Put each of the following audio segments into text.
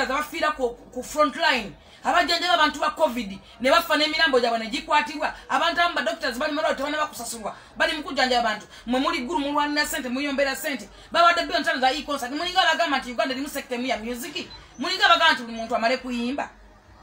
abadoctors abafiira ku ku front line. Abajjanjaba abantu ba covid ne bafa n'emirambo gyabwe ne gikwatibwa. Abantu abamu badoctors bali malwalo tebana bakusasulwa bali mu kujjanjaba abantu mwe muli ggulu mulwanira sente muyombera sente babadde byontano za econcert. Mulinga abagamba nti uganda erimu sekita emu ya music. Mulinga abagamba nti buli muntu amale kuyimba.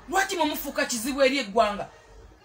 Lwaki mwe mufuuka kizibu eri eggwanga?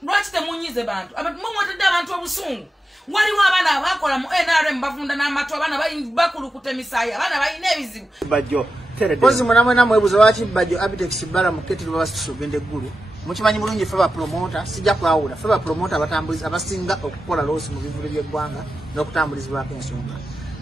Lwaki temunyize bantu? Mwe mwatadde abantu obusungu. Waliwo abaana abakola mu nrm bavunda n'amatu abaana bakulukuta emisaayi abaana balina ebizibu. Bajjo mpozi mwena mwena mwebuuza lwaki bajjo abitex bala muketi lwabasitusa ogenda eggulu mukimanyi bulungi ffe bapromota sijja kwawula. Ffe bapromota abasinga okukola loosi mu bivulu by'eggwanga n'okutambulizibwako ensonga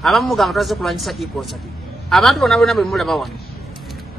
abamu mugamba twaze kulwanyisa econsert abantu bonna bonna bwe mulaba wano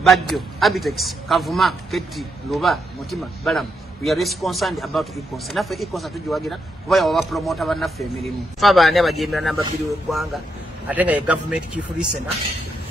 bajjo abitex kavuma keti luba mutima balamu we are less concerned about econcert naffe econcert tugiwagira kuba yawa bapromota bannaffe emirimu. Fe abaani abajembera namba bbiri w'eggwanga ate nga ye government chief listener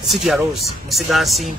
city rose musigansimbi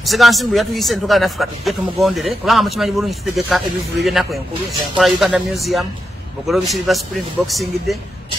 musigansimbi yatuyise ntugala naffe katujje tumugondere kubanga mukimanyi bulungi tutegeka ebivulu ebyenaku enkulu nze nkola uganda museum bugolobi silver spring boxing day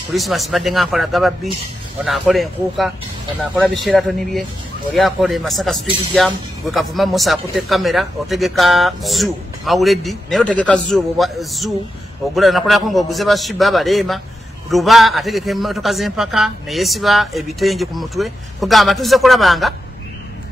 christmas mbadde nga nkola gaba beach ono akola enkuuka ono akola bisheratoni bye oli akola emasaka street jam gwe kavuma musa akutte kamera otegeka zoo mawuledi naye otegeka zoo zoo ogula nakolako ngaoguze bashiba baleema luba ategeka emotoka z'empaka neyesiba ebitengi ku mutwe. Kugamba tuzze kulabanga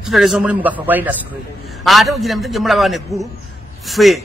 tutereza omulimu gwaffe gwa industry. Ate ugira emite gyemulaba neggulu ffe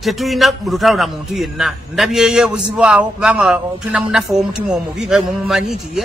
tetulina lutalo na muntu yenna. Ndabyeyo ebuzibu awo kubanga tulina munaffe ow'omutima omubi nga mumumanyi nti ye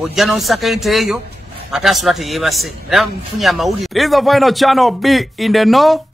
ojja n'osaka ente eyo ate asula teyeebase. Era nfunye amawulire. The final channel B in the know.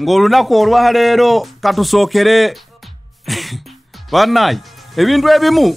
Ng'olunaku olwaleero katusookere. Bannayi ebintu ebimu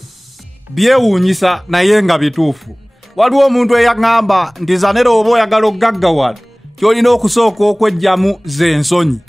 byewuunyisa naye nga bituufu. Waliwo omuntu eyaŋŋamba nti zanera oba oyagala okugaggawala kyolina okusooka okweggyamu z'ensonyi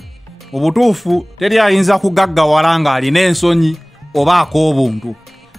mu butuufu teri ayinza kugaggawala ng'alina ensonyi oba ak'obuntu.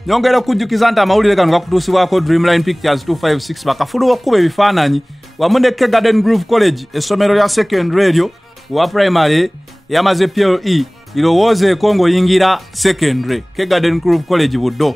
Nyongera okujjukiza nti amawulire gano gakutuusibwako dreamline pictures 256 bakafulu b'okkuba ebifaananyi wamu ne ke garden groove college essomero lya secondary eryo owa primary eyamaze ple lirowoozeeko ng'oyingira secondary ke garden groove college buddo.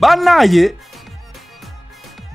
Bannaaye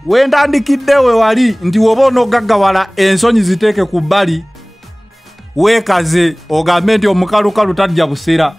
wentandikidde we wali nti woba onogaggawala ensonyi ziteeke ku bbali weekaze ogambe nti omukalukalu tajja busera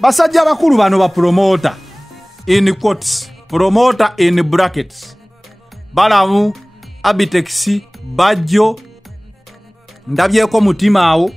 basajja bakulu bano bapromota in quotes promota in brackets. Balamu abitex bajjo ndabyeko mutima awo.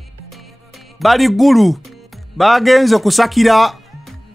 Bali ggulu bagenze kusakira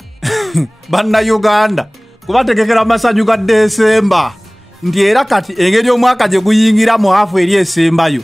bannayuganda kubategekera masanyu ga desemba nti era kati engeri omwaka gye guyingira mu hafu eri esembayo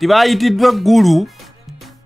tibayitiddwa eggulu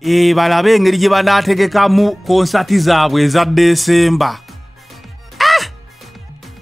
e, balabe engeri gye banaategekamu konsati zaabwe eza desemba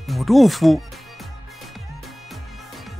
mutuufu.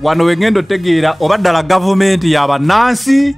Wano wegenda otegeera oba ddala gavumenti ya bannansi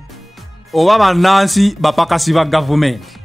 oba bannansi bapakasi ba gavumenti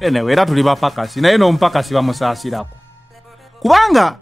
enewe era tuli bapakasi naye n'omupakasi bamusaasirako. Kubanga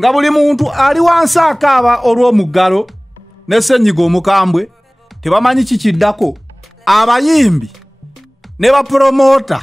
nga buli muntu ali wansi akaaba olw'omuggalo ne ssenyiga omukambwe tebamanyi kikiddako abayimbi ne bapromota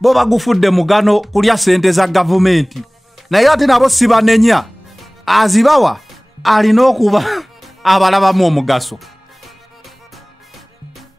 bo bagufudde mugano kulya sente za gavumenti. Naye ate nabo si banenya azibawa alina okuba abalabamu omugaso.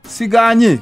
Siganye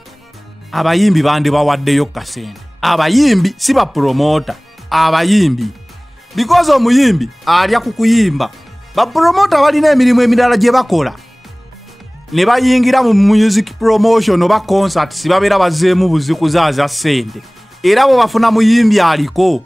abayimbi bandibawaddeyo kasente. Abayimbi si bapromota abayimbi. Because omuyimbi alya ku kuyimba bapromota balina emirimu emirala gye bakola. Ne bayingira mu music promotion oba concert si babeera bazeemu buzikuzaaza ssente. Era bwe bafuna muyimbi aliko.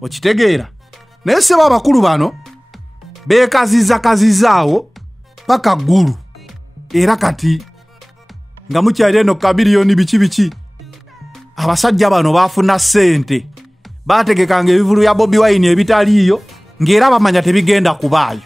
Okitegeera. Naye seba abakulu bano beekazizakazizaawo paka ggulu. Era kati nga mukyali eno kabiriyoni biki biki. Abasajja bano baafuna ssente. Baategekanga ebivulu bya bobi wine ebitaliiyo ng'era bamanya tebigenda kubaayo.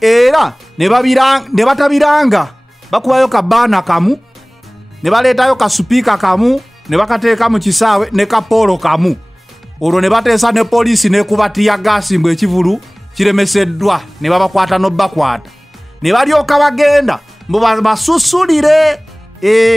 Era ne batabiranga bakubayo kabaana kamu ne baleetayo kasupiika kamu ne bakateeka mu kisaawe ne kapoolo kamu. Olwo ne bateesa ne poliisi nekuba tiyagaasi mbw ekivulu kiremeseddwa ne babakwata n'obbakwata. Ne balyoka bagenda mbu ba- basusulire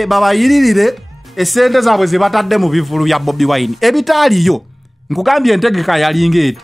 babayiririre esente zaabwe ze batadde mu bivulu bya bobi wine. Ebitaaliyo nkugambye entegeka yalinga eti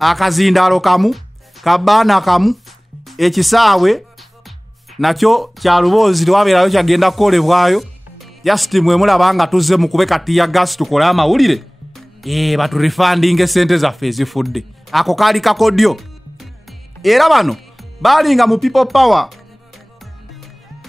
akazindaalo kamu kabaana kamu ekisaawe nakyo kyaluboozi tewabeerayo kyagenda kukolebwayo. Jasiti mwemulaba nga tuzze mukube katiya gasi tukole amawulire. Eh, baturifandinga esente zaffe ezifudde. Ako kaali kakodyo. Era bano baalinga mu people power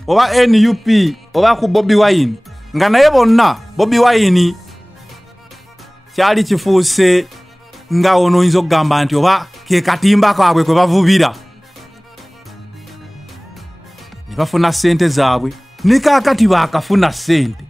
oba nup oba ku bobi wine. Nga naye bonna bobi wine kyali kifuuse nga ono oyinza okugamba nti oba ke katimba kaabwe kwe bavubira. Ne bafuna ssente zaabwe. Ne kaakati baakafuna ssente.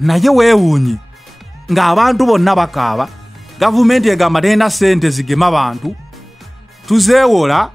Naye weewuunye ng'abantu bonna bakaaba gavumenti egamba terina ssente zigema bantu tuzeewola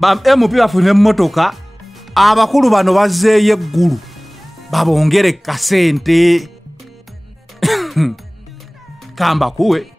ba mp bafune emmotoka abakulu bano bazzeeyo eggulu babongere kasente. Kambakuwe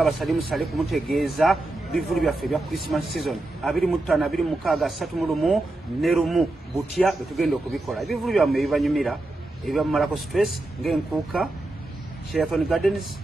abasalimusale kumutegeeza bivulu byaffe ebya christmas season. 25 ne lumu. Butya betugenda okubikola. Ebivulu byammwe ebibanyumira ebibamumalako stress ng'enkuuka sheraton gardens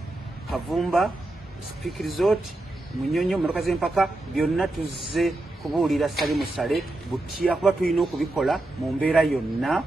kavumba speak resort munyonyo motoka z'empaka byonna tuzze kubuulira salimusale butya kuba tulina okubikola mu mbeera yonna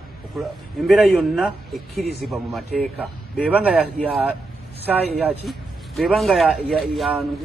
embeera yonna ekkirizibwa mu mateeka. Bebanga yaki bebanga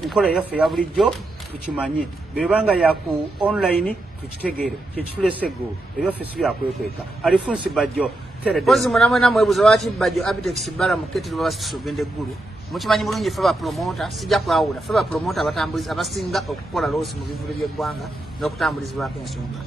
nkola yaffe ya bulijjo tukimanye. Bebanga ya ku online tukitegeere. Kyekitulesa eggulu ebyaffe si byakwekweka alifunsi bajjo teredde mpozi mwenamwena mwebuza lwaki bajjo abitex bala muketi lwe babasitusogenda eggulu mukimanyi bulungi ffe bapromota sijja kwawula. Ffe bapromota abatambulizi abasinga okukola loosi mu bivulu by'eggwanga n'okutambulizibwako ensonga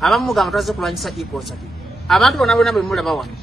abamu mugamba twaze kulwanyisa econsert abantu bonna bonna bwe mulaba wano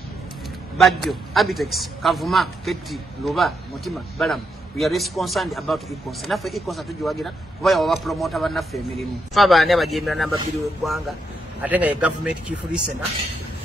bajjo abitex kavuma keti luba mutima balamu we are concerned about econsert naffe econsert tugiwagira kuba yawa bapromota bannaffe emirimu. Fe abaani abajemera namba bbiri w'eggwanga ate nga ye government chief listener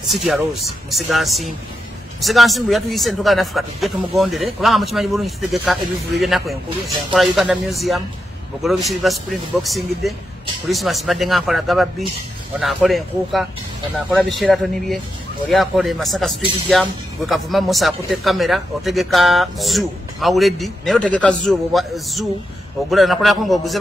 city ya rose musigansimbi musigansimbi bwe yatuyise ntugala naffe katujje tumugondere kubanga mukimanyi bulungi tutegeka ebivulu ebyennaku enkulu. Nze nkola uganda museum bugolobi silver spring boxing day christmas mbadde nga nkola gaba beach ono akola enkuuka ono akola bisheratoni bye oli akola e masaka street jam gwe kavuma musa akutte kamera otegeka zoo mawuledi naye otegeka zoo ogula nakolako ngaoguze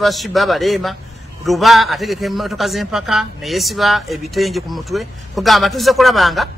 bashiba baleema luba ategeka emotoka z'empaka neyesiba ebitengi ku mutwe kugamba tuze kulabanga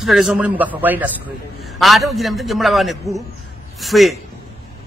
tutereza omulimu gwaffe gwa industry ate ugira mitege mulaba neggulu ffe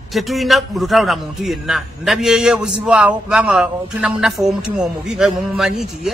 tetulina lutalo na muntu yenna. Ndabyeyo ebuzibu awo kubanga tulina munaffe ow'omutima omubi nga mumumanyi nti ye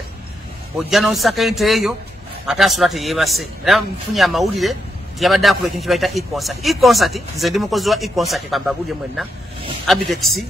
ojja n'osaka ente eyo ate asula teyebase era nfunye amawulire nti yabadde akuba ekintu kibaita econsert econsert nze ndi mukozi wa econsert kambabulye mwenna. Abitex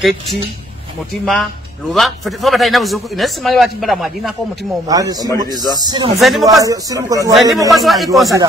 keti mutima luba fe batalina buzibu naye simanyi lwaki balamu aginako omutima omubi Omaliriza. Nze ndi mukozi- nze ndi mukozi wa econsert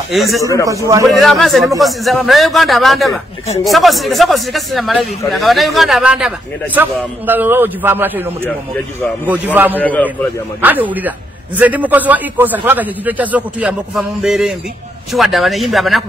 mbulira amazi ndi mukozi nze bannayuganda abandaba sokosirike sokosirike sirina mala bintu byange bannayuganda abandaba Ngenda So- givaamu. nga lwe ogivaamu lwaki olina omutima Ya- omubi yagivaamu. ng'ogivaamu Kubanga tayagala ng'ogenda. kukola bya magezi. ate wulira nze ndi mukozi wa econsert kubanga kyekintu ekyaza okutuyamba okuva mu mbeera embi kiwadde abanayimbi abanaku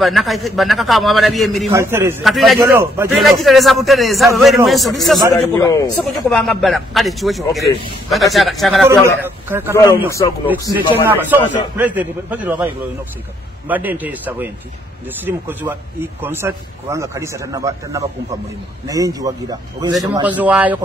bannakakaamu abalabye emirimu. Katulina gitereza butereza weberimu ensonga sikugikuba Bajolo. sikugikubanga bbalamu kale kiwe kyogere Okay. kubanga kyagala- kyagala kwawulira Twala omukisa guno okusiba abaana okusiika mbadde nteesa bwe nti nze siri mukozi wa econsert kubanga kalisa tannaba tannaba kumpa mulimu. Naye njiwagira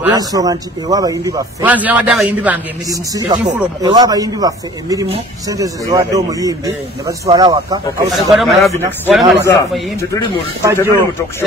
olwensonga nti ewa abayimbi baffe kubanza yawadde abayimbi baffe emirimu sente ze ziwadde omuyimbi ne bazitwala awaka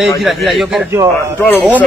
Eh, gira, gira, yogera. Ah, omukisa-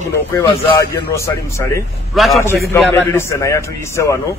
guno okwebaza general salim sale Lwaki Ah? Listener yatuyise wano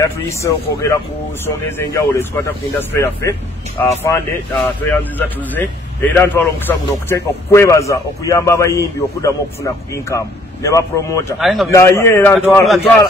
yatuyise okwogera ku nsonga ez'enjawulo ezikwata ku industry yaffe Ah, fande ah, tweyanziza tuze era ntwala omukisa guno okukwebaza okuyamba abayimbi okuddamu okufuna ku income ne bapromota. Naye era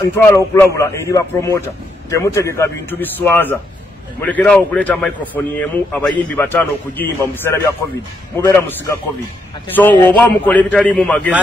ntwala okulabula eri bapromota. Temutegeka bintu biswaza mulekerawo okuleeta microphone yemu abayimbi bataano okugiyimba mu biseera bya covid. Mubeera musiga covid. So oba mukola ebitaliimu magezi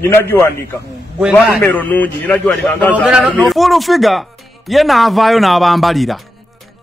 nina giwandiika Gwe kuba imero nungi nina giwandiika nga Ogera no- nza- fuulu figa ye n'avaayo n'abambalira.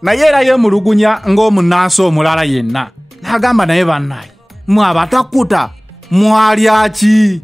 Naye era yemulugunya ng'omunnansi omulala yenna. N'agamba naye bannaye mwe abatakuta mwalya ki?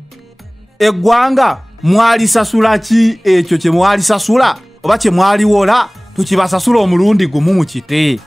Eggwanga mwalisasula ki? Ekyo kye mwalisasula oba kye mwaliwola tukibasasula omulundi gumu mu kite.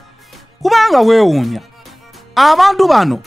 Kubanga weewuunya abantu bano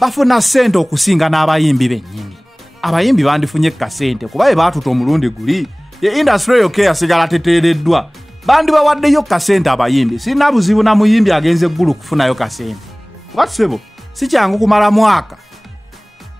bafuna ssente okusinga n'abayimbi bennyini. Abayimbi bandifunye kasente kuba bwe baatuta omulundi guli ye indasitule yokka eyasigala teteereddwa. Bandi bawaddeyo kasente abayimbi sirina buzibu na muyimbi agenza eggulu kufunayo kasente. Watusebo si kyangu kumala mwaka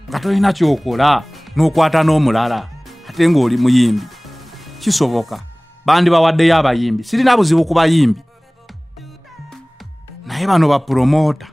nga tolina kyokola n'okwata n'omulala ate ng'oli muyimbi. Kisoboka bandi bawaddeyo abayimbi. Sirina buzibu ku bayimbi. Naye bano bapromota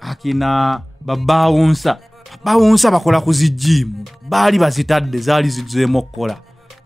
akina babawunsa babawunsa bakola ku zijiimu baali bazitadde zaali zizeemu okukola.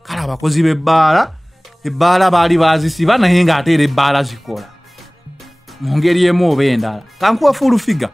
Kale abakozi b'ebbaala ebbaala baali bazisiba naye ng'ate era ebbaala zikola. Mu ngeri emu oba endala. Kankuwa fulufiga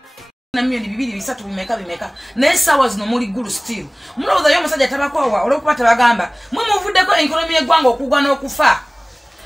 na milioni bibiri bisatu bimeka bimeka. Naye essaawa zino muli gulu still. Mulowoozayo omusajja tabakoowa olwokuba tebagamba mwe muvuddeko enkolomi y'eggwanga okugwa n'okufa?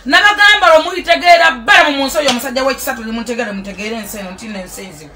Nabagamba lwe mulitegeera bbala mu munsi oyo omusajja w'ekisatu limutegeere mutegeere ensi eno nti nensi enzibu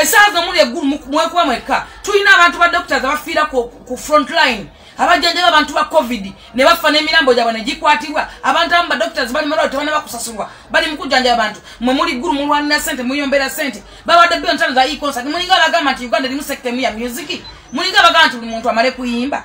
essaawa zino muli eggulu mu- mwekuba mwekka. Tulina abantu ba doctors abafiira ku, ku front line abajjanjaba abantu ba covid ne bafa n'emirambo gyabwe ne gikwatibwa. Abantu abamu badoctors bali malwalo tebana bakusasulwa bali mu kujjanjaba abantu. Mwe muli ggulu mulwanira sente muyombera sente bawadde billion tano za e-concert. Mulinga bagamba nti uganda erimu sekita emu ya music? Mulinga bagamba nti buli muntu amale kuyimba?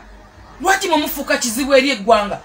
Lwaki mwe mufuuka kizibu eri eggwanga?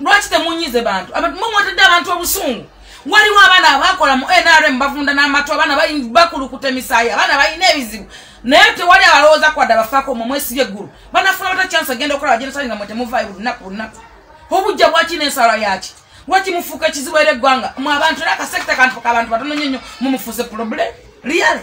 Lwaki temunyize bantu? Mwe mwatadde abantu obusungu waliwo abaana abakola mu nrm bavunda n'amatu abaana bakulukuta emisaayi abaana balina ebizibu. Naye tewali abalowooza kwadde abafaako mwe mwesibye eggulu. Banafuna bata chance agenda okulaba genesali nga mwe temuvaayo buli lunaku lunaku. Obujja bwaki n'ensala yaki lwaki mufuuka ekizibu era eggwanga? Mwe abantu era akasekita kantu k'abantu batono nnyo nnyo mumufuuse problem? Liyale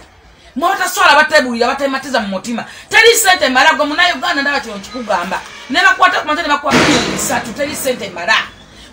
mwabataswala batebulira batematiza mu mutima. Teri sente mala gwe munauganda ndaba kino nkikugamba. Ne bakwata ku mata ne bilioni bisatu teri sente mala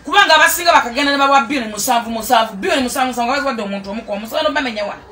kubanga abasinga bakagenda ne bawa bilioni musanvu musanvu bilioni musanvu musanvu nga baziwadde omuntu omuko omusono bamenya wano.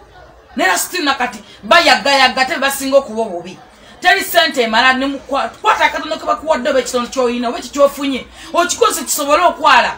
Nera still nakati bayagayaga te basinga okuba obubi. Teri sente emala nemukwata akatono ke bakuwadde oba ekitono kyoyina oba ekikyofunye okikozesa kisobole okwala.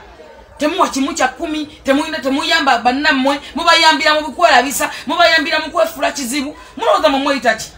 Temuwa kimu kya kumi temuyina temuyamba bannammwe mubayambira mu bikwerabisa mubayambira mu kwefula kizibu. Mulowooza mwe mweyita ki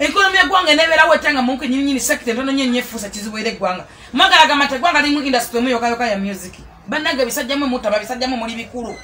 ekonomi yeggwanga enebeerawo ete nga munku enyinyini sekita entono nyo nyefuusa kizibu era eggwanga. Magalagamba nti eggwanga limu indasitry emu yokayoka ya music. Bannange bisajjamu mutaba bisajjamu muli bikulu.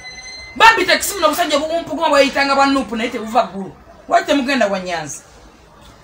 Bambi tekisimu n'obusajja obubumpuguma bweyitanga bwa nuupu naye tebuva ggulu. Lwaki temugenda wa nyanzi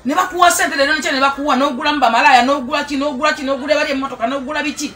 ne bakuwa sente lero nekya ne bakuwa n'ogulamu bamalaya n'ogula ki n'ogula ki n'ogula bali emmotoka n'ogula biki?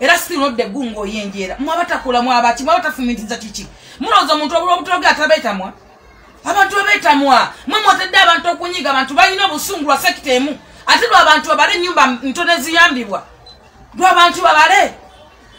Era still nodda eggulu ng'oyenjeera mwabatakulamu abaki mwabatafumitiza kiki? Mulowooza omuntu obula obutoge atabeetamwa abantu bebeetamwa mwe mwatadde abantu okunyiga abantu balina obusungu lwa sekita emu. Ate lwabantu babale enyumba ntono eziyambibwa lwabantu babale.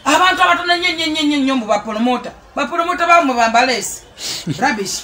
Abantu abatono ennyo ennyo ennyo nnyo mbu bapromota. Bapromota bamwe bambaleesi rabish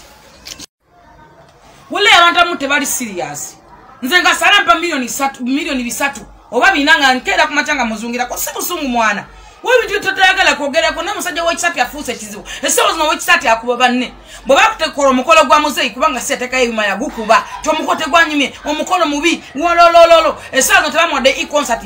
wulira abantu abamu tebali sirias nze nga salampa miliyoni isatu- miliyoni bisatu. Oba bina nga nkeera ku maca nga muzungirako si busungu mwana webintu tetayagala kwogerako naye musajja wekisatu afuusa ekizibu esawo zino wekisatu akuba banne bwe bakutekola omukolo gwa muzeeyi kubanga si yateekayo ebima yagukuba ti omukolo tegwanyumye omukolo mubi wololololo esawo zino tebamuwadde econsert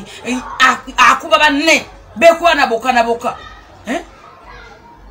akuba banne bekuba naboka naboka Eh?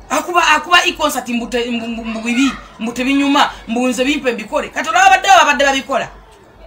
akuba akuba econsert mbute- mbu- mbu- mbu bibi mbu tebinyuma mbu nze bimpe mbikole kati olaba baddewo babadde babikola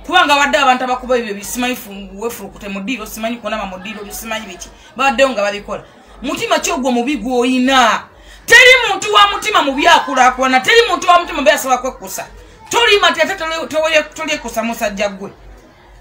kubanga baddewo abantu abakuba ebyo bisimanyi wefulukute mu ddiiro simanyi kunama mu ddiiro bisimanyi biki? Babaddewo nga babikola. Mutima ki ogwo mubi gw'oyina? Teri muntu wa mutima mubi akulaakulana teri muntu wa mutima mubi asobola kwekkusa. Tolima ti ate tole- tole- tolyekkusa musajja gwe.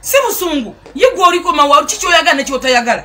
Si busungu. Ye gwe oliko mawa kikyoyagala nekyotayagala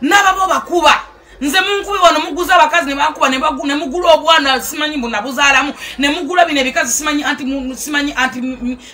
nababo bakuba nze munkubi wano muguza abakazi nebakuba nebagu- nemugula obwana simanyi bunabuzaalamu nemugula bino ebikazi simanyi anti simanyi anti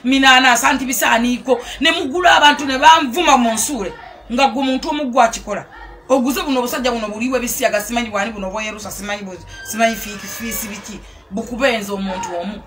minanasa anti bisaaniiko nemugula abantu nebanvuma mu nsuule nga gwe muntu omugwa akikola oguze buno obusajja buno buliwo ebisiyaga simanyi bwani buno bweyerusa simanyi fiisi biki bukubenza omuntu omu.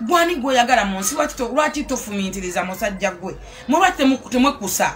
Gwani gweoyagala mu nsi? Lwaki to- lwaki tofumiitiriza musajja gwe? Mulwaki temwekkusa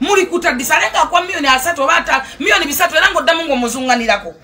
muli kutadisa naye ngaakwa miliyoni asatu oba ata miliyoni bisatu era ngaoddamu ngaomuzunganirako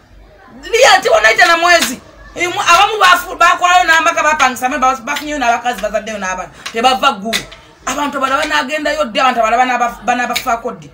liya tiwonaita na mwezi. Abamu bakolayo n'ambaka bapangisa ame ba- bafunyeyo n'abakazi bazaddeyo n'abaana tebava ggulu abantu abalala banagendayo ddi abantu abalala banabafaako ddi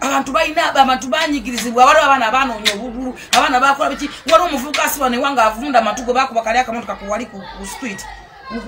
abantu balina abantu banyigirizibwa waliwo abaana abanoonya obululu abaana bakola biki? Waliwo omuvubuka asiba newanga avunda amatugo bakuba kali akamotoka kuwali ku street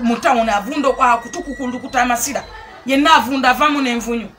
mu tawuni avunda kutukukulukuta amasira. Yenna avunda avaamu n'envunyu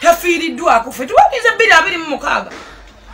tafiiriddwako fe tuwalinze bbiri abiri mu mukaaga.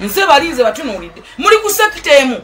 Nze balinze batunuulidde. Muli ku sekita emu.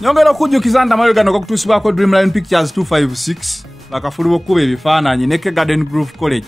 Nyongera okujjukiza nti amayo gano gakutuusibwako dreamline pictures 256 bakafulu b'okkuba ebifaananyi ne ke garden groove college.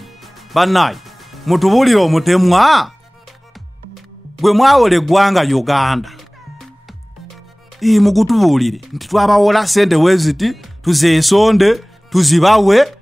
Bannaye mutubuulire omutemwa. Gwe mwawola eggwanga uganda. Mugutubuulire. Nti twabawola sente weziti tuzeesonde tuzibawe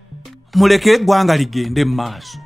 muleke eggwanga ligende mu maaso.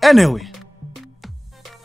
Anyway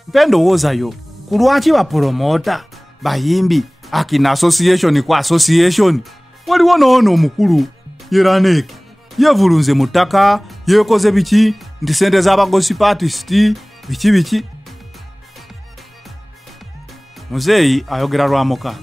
mpe ndowoozayo ku lwaki bapromota bayimbi akina association ku association? Waliwo noono omukulu yeraneeke yevulunze mu ttaka yeekoze biki? Nti sente z'abagosipatisiti biki biki? Muzeeyi ayogera lwa mukaaga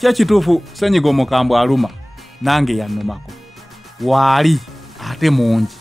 kyekituufu senyiga omukambwe aluma nange yannumako waali ate mungi.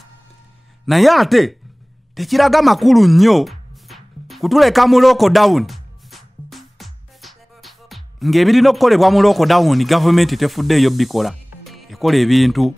Naye ate tekiraga makulu nnyo kutuleka mu lockdown ng'ebirina okukolebwa mu lockdown gavumenti tefuddeeyo bikola. Ekola ebintu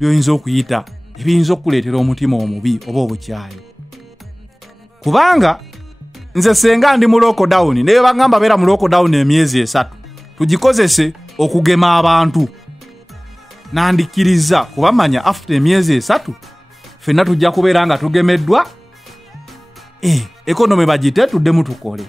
byoyinza okuyita ebiyinza okukuleetera omutima omubi oba obukyayi. Kubanga nze senga ndi mu lockdown naye bagamba beera mu lockdown emyezi esatu. Tugikozese okugema abantu nandikkiriza kubamanya after emyezi esatu fenna tujja kubeera nga tugemeddwa eh, ekonomi bagite tuddemu tukole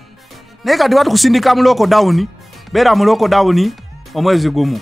naye kati batukusindika mu lockdown beera mu lockdown omwezi gumu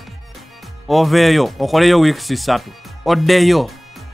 oveeyo okoleyo weeks satu oddeyo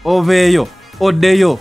oveeyo oddeyo.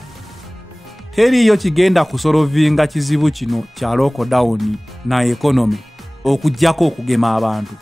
Teriiyo kigenda kusolovinga kizibu kino kya lockdown na ekonomi okugjako okugema abantu.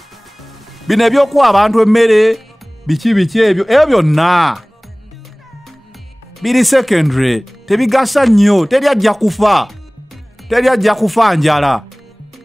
Bino ebyokuwa abantu emmere biki biki ebyo ebyo byonna. Biri secondary tebigasa nnyo teri ajja kufa teri ajja kufa njala.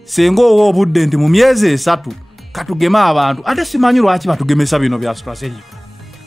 Singa owa obudde nti mu myezi esatu katugeme abantu ate simanyi lwaki batugemesa bino bya strategic?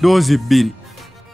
Doozi bbiri.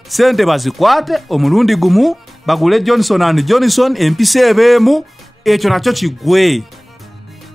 Sente bazikwate omulundi gumu bagule johnson and johnson empisa ebeemu ekyo nakyo kigwe.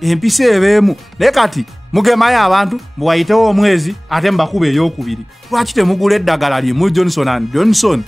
Empisa ebeemu. Naye kati mugemayo abantu muwayitewo omwezi ate mubakuba eyokubiri lwaki temugula eddagala limu johnson and johnson?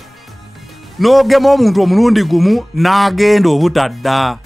N'ogema omuntu omulundi gumu n'agenda obutadda.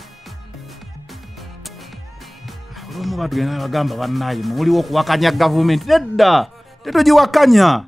Olumu batugenda bagamba bannaye muliwo okuwakanya gavumenti nedda tetugiwakanya.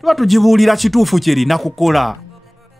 Tuba tugibuulira kituufu kyerina kukola.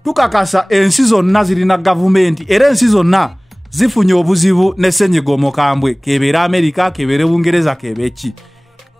Tukakasa ensi zonna zirina gavumenti era ensi zonna zifunye obuzibu ne senyiga omukambwe kebeera amerika kebeere bungereza kebeeki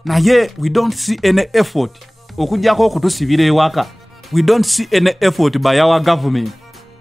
naye we don't see any effort okugjako okutusibira ewaka. We don't see any effort by our government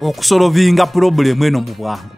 okusolovinga purobulemu eno mu bwangu.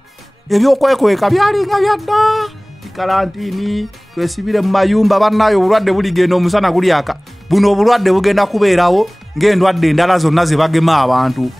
Ebyokwekweka byalinga byadda. Ikarantini twesibire mu mayumba bannayo obulwadde buligenda omusana gulyaka. Buno obulwadde bugenda kubeerawo ng'endwadde endala zonna ze bagema abantu.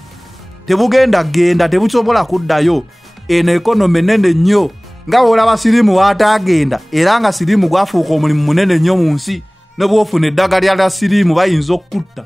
Tebugenda genda tebusobola kuddayo eno ekonomi enene nnyo. Nga bwolaba sirimu waatagenda era nga sirimu gwafuuka omulimu munene nnyo mu nsi ne bwofuna eddagala lya sirimu bayinza okukutta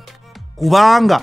kubanga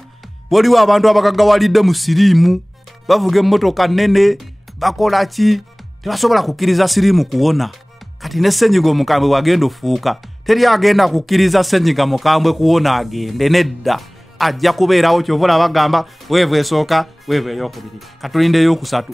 waliwo abantu abagagawalidde mu siriimu bavuga emmotoka nnene bakola ki? Tebasobola kukkiriza siriimu kuwona. Kati ne senyiga omukambwe wagenda ofuuka teri agenda kukkiriza senyiga mukambwe kuwona agende nedda. Ajja kubeerawo kyova olaba bagamba weevu esooka weevu eyokubiri. Katulinde eyokusatu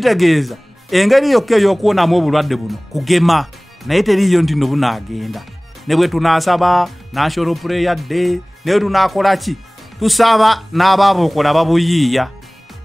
kitegeeza engeri yokka ey'okuwonamu obulwadde buno kugema naye teriiyo nti no bunaagenda. Ne bwe tunaasaba national prayer day naye tunaakola ki? Tusaba n'abaabukola babuyiiya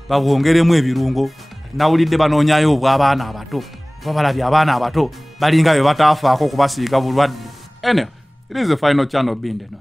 babwongeremu ebirungo. Nawulidde banoonyayo obw'abaana abato oba balabye abaana abato balinga bye bataafaako kubasiiga bulwadde. Anyway it is the final channel bindeno